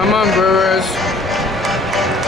Come on, Brewers.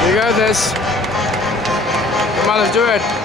You got this. Come on, let's do it.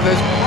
there's